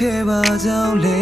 ခဲ့ပါကြောင်းလေ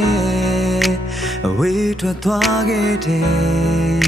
အဝေးထွက်သွားခဲ့တယ်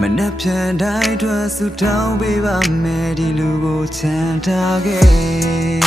မနှက်ပြန်တိုင်းထွက်ဆူတောင်းပေးပါမယ်ဒီလူကိုချမ်းသာခဲ့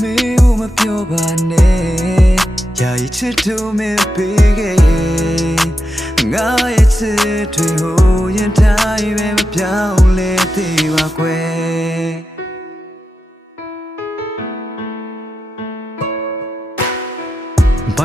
မေးမပြောပါနဲ့ယာယီချစ်သူမပေးခဲ့ငါရဲ့ချစ်တွေဟိုရင်တိုင်းပဲမပြောင်းလဲသေးပါကွယ်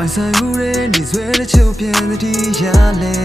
ပိုင်ဆိုင်မှုရဲ့နေဆွဲတဲ့ချုပ်ပြန်သတိရလဲ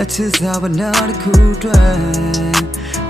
အချစ်စာပနာတစ်ခုတွင်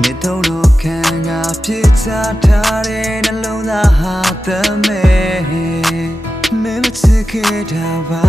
နေတော့တော့ခံကဖြစ်ချထားတဲ့နှလုံးသားဟာသမဲမင်းမချစ်ခဲ့တာပါ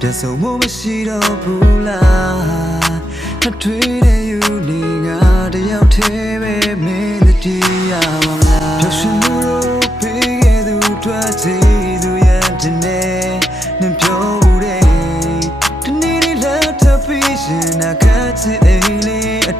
တဆုံမမရှိတော့ဘူးလားအထွေးတဲ့ယူနေငါတယောက်တည်းပဲမင်းသတိရပါမလား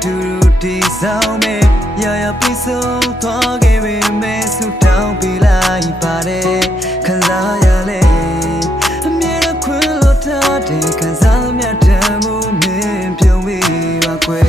တူတူတည်ဆောင်မယ်ရရပြီးဆုံးသွားခဲ့ပေမဲ့ဆူတောင်းပေးလိုက်ပါတယ်ခံစားရလဲအမြဲတမ်းခွင့်လို့ထားတယ်ခံစားသမျှတမ်းမှုမင်းပြုံးပြီးပါကွယ်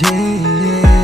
Yeah, yeah.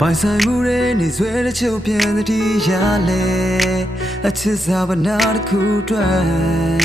ပိုင်ဆိုင်မှုရဲ့နေဆွဲတဲ့ချုပ်ပြန်သတိရလဲအချစ်စာပနာတစ်ခုတွင်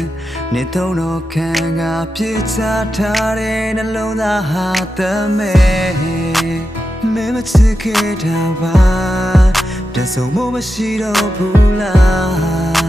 နေတော့တော့ခံကပြစ်ချထားတဲ့နှလုံးသားဟာသမဲမင်းမချစ်ခဲ့တာပါတဆုံမမရှိတော့ဘူးလား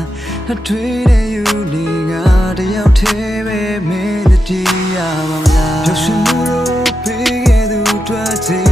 အထွေးတဲ့ယူနေငါတယောက်တည်းပဲမင်းသတိရပါမလားပျော်ရွှင်မှုတော့ပေးခဲ့သူတွေ့ချင်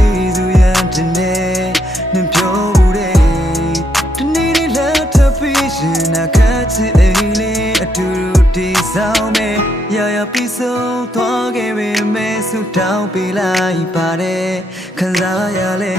တူတူတည်ဆောင်မယ်ရရပြီးဆုံးသွားခဲ့ပေမဲ့ဆူတောင်းပေးလိုက်ပါတယ်ခံစားရလဲ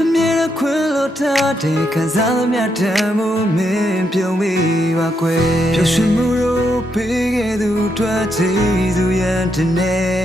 အမြဲတမ်းခွင့်လို့ထားတယ်ခံစားသမျှတမ်းမှုမင်းပြုံးပြီးပါကွယ်ပျော်ရွှင်မှုတော့ပေးခဲ့သူတွေ့ချင်သူရတဲ့နဲ့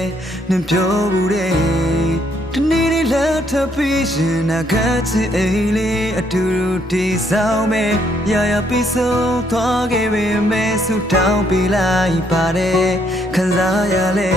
နှံပြောဘူးတဲ့ဒီနေ့လေးလက် ထပ်ပြီးရှင်နာကချစ်အိမ်လေးအတူတူတည်ဆောင်မယ်ရရပြီးဆုံးသွားခဲ့ပေမဲ့ဆူတောင်းပေးလိုက်ပါတယ်ခံစားရလဲ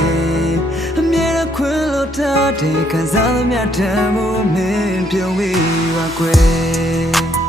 အမြဲတမ်းခွင့်လို့ထားတယ်ခံစားသမျှတမ်းမှုမင်းပြုံးပြီးပါကွယ်